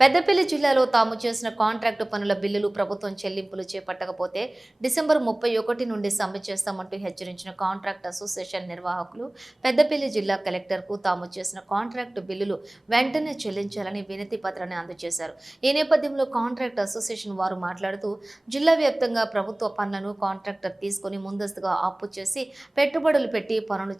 పెద్దపల్లి జిల్లాలో తాము చేసిన కాంట్రాక్టు పనుల బిల్లులు ప్రభుత్వం చెల్లింపులు చేపట్టకపోతే డిసెంబర్ ముప్పై ఒకటి నుండి సమ్మె చేస్తామంటూ హెచ్చరించిన కాంట్రాక్ట్ అసోసియేషన్ నిర్వాహకులు పెద్దపల్లి జిల్లా కలెక్టర్కు తాము చేసిన కాంట్రాక్టు బిల్లులు వెంటనే చెల్లించాలని వినతి పత్రాన్ని అందజేశారు. ఈ నేపథ్యంలో కాంట్రాక్ట్ అసోసియేషన్ వారు మాట్లాడుతూ జిల్లా వ్యాప్తంగా ప్రభుత్వ పనులను కాంట్రాక్టర్ తీసుకొని ముందస్తుగా అప్పు చేసి పెట్టుబడులు పెట్టి పనులు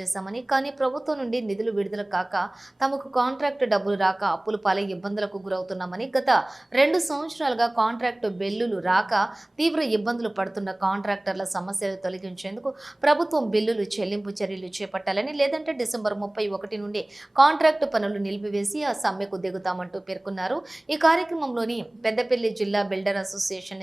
చేశామని కానీ ప్రభుత్వం నుండి నిధులు విడుదల కాక తమకు కాంట్రాక్ట్ డబ్బులు రాక అప్పులు పాలే ఇబ్బందులకు చేస్తున్నామని గత రెండు సంవత్సరాలుగా కాంట్రాక్టు బిల్లులు రాక తీవ్ర ఇబ్బందులు పడుతున్న కాంట్రాక్టర్ల సమస్యలు తొలగించేందుకు ప్రభుత్వం బిల్లులు చెల్లింపు చర్యలు చేపట్టాలని లేదంటే డిసెంబర్ ముప్పై ఒకటి నుండి కాంట్రాక్టు పనులు నిలిపివేసి ఆ సమ్మెకు దిగుతామంటూ పేర్కొన్నారు. ఈ కార్యక్రమంలోని పెద్దపల్లి జిల్లా బిల్డర్ అసోసియేషన్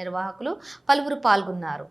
నిర్వాహకులు పలువురు పాల్గొన్నారు.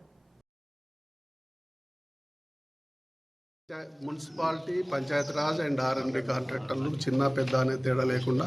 మున్సిపాలిటీ పంచాయతీరాజ్ అండ్ ఆర్ఎండ్బి కాంట్రాక్టర్లు చిన్న పెద్ద అనే తేడా లేకుండా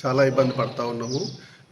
చాలా ఇబ్బంది పడతా ఉన్నాము.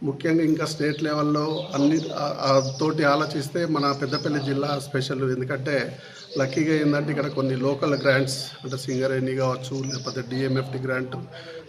ముఖ్యంగా ఇంకా స్టేట్ లెవెల్లో అన్ని తోటి ఆలోచిస్తే మన పెద్దపల్లి జిల్లా స్పెషల్. ఎందుకంటే లక్కీగా ఏంటంటే ఇక్కడ కొన్ని లోకల్ గ్రాంట్స్ అంటే సింగరేణి కావచ్చు లేకపోతే డిఎంఎఫ్టి గ్రాంట్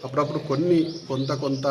అప్పుడప్పుడు కొన్ని కొంత కొంత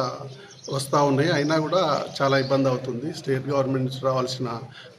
వస్తూ ఉన్నాయి. అయినా కూడా చాలా ఇబ్బంది అవుతుంది. స్టేట్ గవర్నమెంట్ నుంచి రావాల్సిన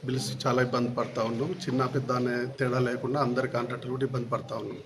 బిల్స్ చాలా ఇబ్బంది పడతా ఉన్నాం చిన్న పెద్ద అనే తేడా లేకుండా అందరి కాంట్రాక్టర్లు కూడా ఇబ్బంది పడతా ఉన్నాం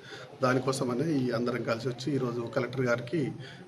దానికోసమనే ఈ అందరం కలిసి వచ్చి ఈరోజు కలెక్టర్ గారికి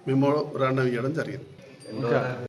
మెమోరాండం ఇవ్వడం జరిగింది.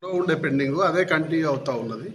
ఉండే పెండింగ్ అదే కంటిన్యూ అవుతూ ఉన్నది.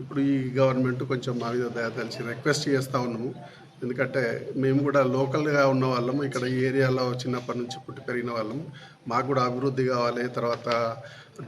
ఇప్పుడు ఈ గవర్నమెంట్ కొంచెం మా మీద దయ తెలిసి రిక్వెస్ట్ చేస్తూ ఉన్నాము. ఎందుకంటే మేము కూడా లోకల్గా ఉన్న వాళ్ళము ఇక్కడ ఈ ఏరియాలో చిన్నప్పటి నుంచి పుట్టి పెరిగిన వాళ్ళము మాకు కూడా అభివృద్ధి కావాలి తర్వాత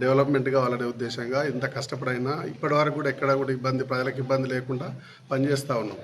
డెవలప్మెంట్ కావాలనే ఉద్దేశంగా ఎంత కష్టపడైనా ఇప్పటి వరకు కూడా ఎక్కడ కూడా ఇబ్బంది ప్రజలకు ఇబ్బంది లేకుండా పనిచేస్తూ ఉన్నాం.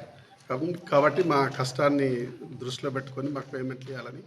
కాబ- కాబట్టి మా కష్టాన్ని దృష్టిలో పెట్టుకొని మాకు పేమెంట్ చేయాలని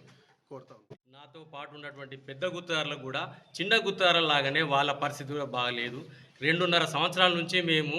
కోరుతా ఉన్నాం. నాతో పాటు ఉన్నటువంటి పెద్ద గుత్తదారులకు కూడా చిన్న గుత్తదారుల లాగానే వాళ్ళ పరిస్థితి కూడా బాగలేదు. రెండున్నర సంవత్సరాల నుంచి మేము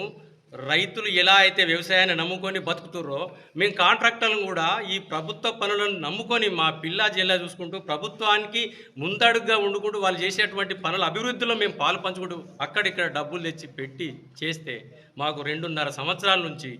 రైతులు ఎలా అయితే వ్యవసాయాన్ని నమ్ముకొని బతుకుతుర్రో మేము కాంట్రాక్టర్లను కూడా ఈ ప్రభుత్వ పనులను నమ్ముకొని మా పిల్ల జిల్లా చూసుకుంటూ ప్రభుత్వానికి ముందడుగుగా ఉండుకుంటూ వాళ్ళు చేసేటువంటి పనుల అభివృద్ధిలో మేము పాలు పంచుకుంటూ అక్కడిక్కడ డబ్బులు తెచ్చి పెట్టి చేస్తే మాకు రెండున్నర సంవత్సరాల నుంచి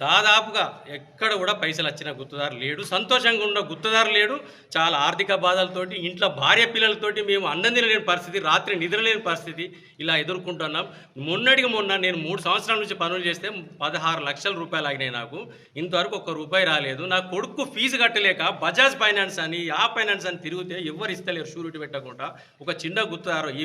దాదాపుగా ఎక్కడ కూడా పైసలు వచ్చిన గుత్తదారు లేడు. సంతోషంగా ఉన్న గుత్తదారు లేడు. చాలా ఆర్థిక బాధలతోటి ఇంట్లో భార్య పిల్లలతోటి మేము అన్నం తినలేని పరిస్థితి రాత్రి నిద్రలేని పరిస్థితి ఇలా ఎదుర్కొంటున్నాం. మొన్నటికి మొన్న నేను మూడు సంవత్సరాల నుంచి పనులు చేస్తే పదహారు లక్షల రూపాయలు ఆగినాయి నాకు. ఇంతవరకు ఒక్క రూపాయి రాలేదు. నా కొడుకు ఫీజు కట్టలేక బజాజ్ ఫైనాన్స్ అని ఆ ఫైనాన్స్ అని తిరిగితే ఎవరు ఇస్తలేరు షూరిటీ పెట్టకుండా. ఒక చిన్న గుత్తదారు ఈ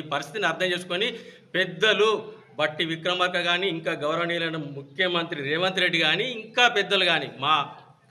పరిస్థితిని అర్థం చేసుకొని పెద్దలు బట్టి విక్రమార్క కానీ ఇంకా గౌరవనీయులైన ముఖ్యమంత్రి రేవంత్ రెడ్డి కానీ ఇంకా పెద్దలు కానీ మా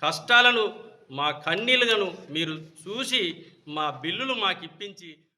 కష్టాలను మా కన్నీళ్ళను మీరు చూసి మా బిల్లులు మాకు ఇప్పించి